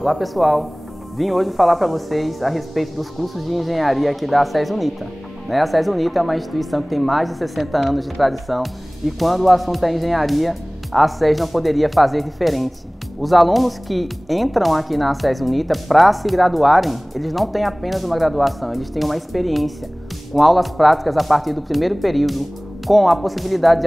Olá pessoal, vim hoje falar para vocês a respeito dos cursos de engenharia aqui da SES Unita. Né? A SES Unita é uma instituição que tem mais de 60 anos de tradição e quando o assunto é engenharia, a SES não poderia fazer diferente. Os alunos que entram aqui na SES Unita para se graduarem, eles não têm apenas uma graduação, eles têm uma experiência com aulas práticas a partir do primeiro período, com a possibilidade de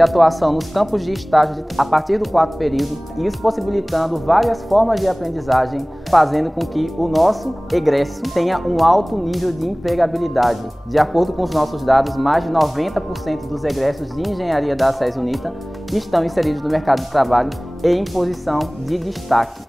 atuação nos campos de estágio a partir do quarto período, isso possibilitando várias formas de aprendizagem, fazendo com que o nosso egresso tenha um alto nível de empregabilidade. De acordo com os nossos dados, mais de 90% dos egressos de engenharia da SES Unita estão inseridos no mercado de trabalho e em posição de destaque.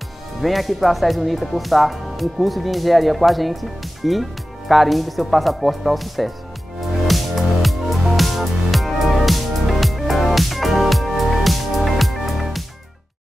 Venha aqui para a SES Unita cursar um curso de engenharia com a gente e carimbe seu passaporte para o sucesso.